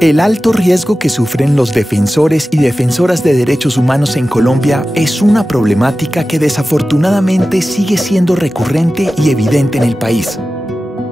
El alto riesgo que sufren los defensores y defensoras de derechos humanos en Colombia es una problemática que desafortunadamente sigue siendo recurrente y evidente en el país.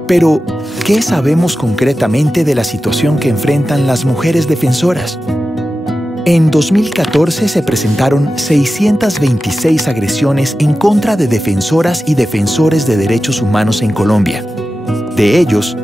Pero, ¿qué sabemos concretamente de la situación que enfrentan las mujeres defensoras? En 2014 se presentaron 626 agresiones en contra de defensoras y defensores de derechos humanos en Colombia. De ellos,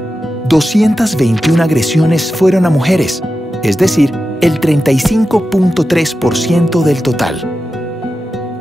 221 agresiones fueron a mujeres, es decir, el 35.3% del total.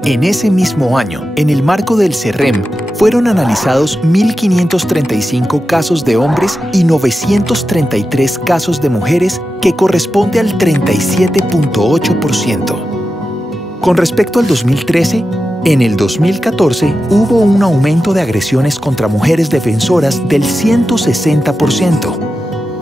En ese mismo año, en el marco del CERREM, fueron analizados 1.535 casos de hombres y 933 casos de mujeres, que corresponde al 37.8%. Con respecto al 2013, en el 2014 hubo un aumento de agresiones contra mujeres defensoras del 160%.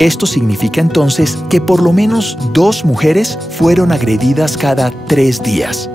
Esto significa entonces que por lo menos dos mujeres fueron agredidas cada tres días.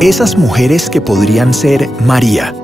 Esas mujeres que podrían ser María,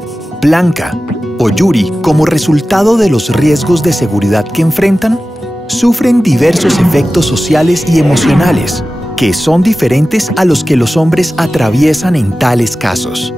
Blanca o Yuri como resultado de los riesgos de seguridad que enfrentan, sufren diversos efectos sociales y emocionales, que son diferentes a los que los hombres atraviesan en tales casos.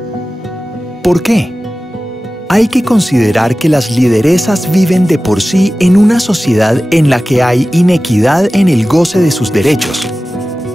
¿Por qué? Hay que considerar que las lideresas viven de por sí en una sociedad en la que hay inequidad en el goce de sus derechos.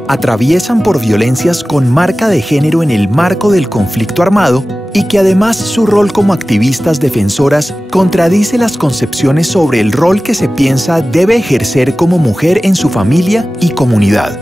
Atraviesan por violencias con marca de género en el marco del conflicto armado y que además su rol como activistas defensoras contradice las concepciones sobre el rol que se piensa debe ejercer como mujer en su familia y comunidad.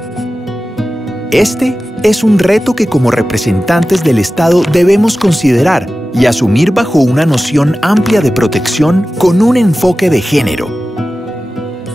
Este es un reto que como representantes del Estado debemos considerar y asumir bajo una noción amplia de protección con un enfoque de género.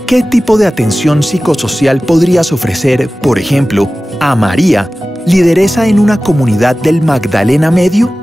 ¿Qué tipo de atención psicosocial podrías ofrecer, por ejemplo, a María, lideresa en una comunidad del Magdalena Medio?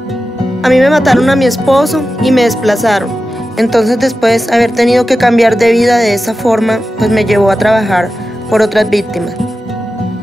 A mí me mataron a mi esposo y me desplazaron. Entonces después haber tenido que cambiar de vida de esa forma, pues me llevó a trabajar por otras víctimas.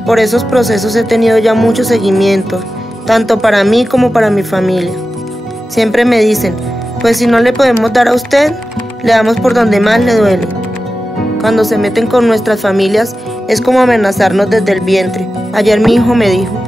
Por esos procesos he tenido ya mucho seguimiento, tanto para mí como para mi familia. Siempre me dicen, pues si no le podemos dar a usted, le damos por donde más le duele. Cuando se meten con nuestras familias es como amenazarnos desde el vientre. Ayer mi hijo me dijo,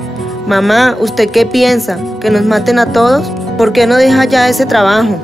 mamá, ¿usted qué piensa? ¿Que nos maten a todos? ¿Por qué no deja ya ese trabajo?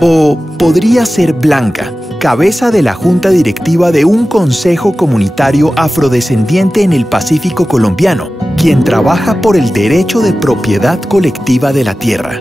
O podría ser Blanca, cabeza de la junta directiva de un consejo comunitario afrodescendiente en el Pacífico colombiano, quien trabaja por el derecho de propiedad colectiva de la tierra.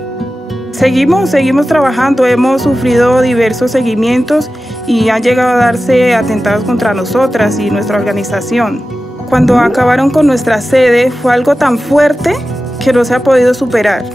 Seguimos, seguimos trabajando, hemos sufrido diversos seguimientos y han llegado a darse atentados contra nosotras y nuestra organización. Cuando acabaron con nuestra sede fue algo tan fuerte que no se ha podido superar.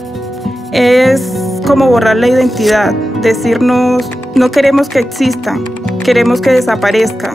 Es como borrar la identidad, decirnos no queremos que exista, queremos que desaparezca.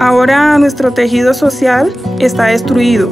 Ahora nuestro tejido social está destruido.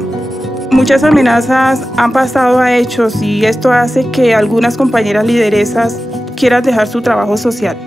Muchas amenazas han pasado a hechos y esto hace que algunas compañeras lideresas quieran dejar su trabajo social.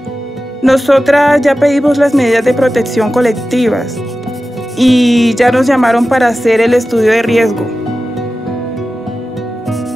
Nosotras ya pedimos las medidas de protección colectivas y ya nos llamaron para hacer el estudio de riesgo.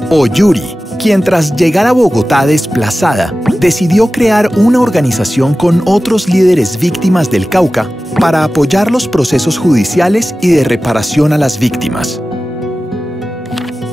Oyuri, quien tras llegar a Bogotá desplazada, decidió crear una organización con otros líderes víctimas del Cauca para apoyar los procesos judiciales y de reparación a las víctimas.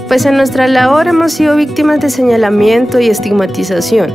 Pues en nuestra labor hemos sido víctimas de señalamiento y estigmatización.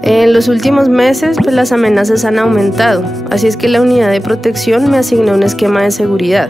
En los últimos meses, pues las amenazas han aumentado, así es que la unidad de protección me asignó un esquema de seguridad.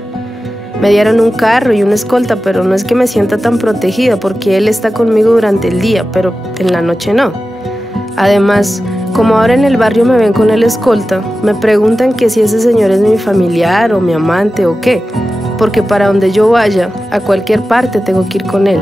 Me dieron un carro y una escolta, pero no es que me sienta tan protegida porque él está conmigo durante el día, pero en la noche no. Además, como ahora en el barrio me ven con el escolta, me preguntan que si ese señor es mi familiar o mi amante o qué, porque para donde yo vaya, a cualquier parte tengo que ir con él.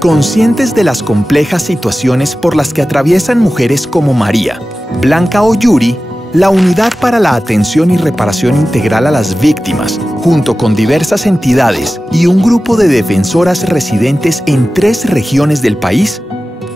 Conscientes de las complejas situaciones por las que atraviesan mujeres como María, Blanca o Yuri, la Unidad para la Atención y Reparación Integral a las Víctimas, junto con diversas entidades y un grupo de defensoras residentes en tres regiones del país,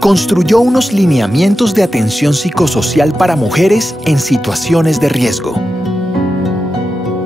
construyó unos lineamientos de atención psicosocial para mujeres en situaciones de riesgo.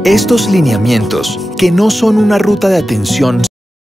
Estos lineamientos, que no son una ruta de atención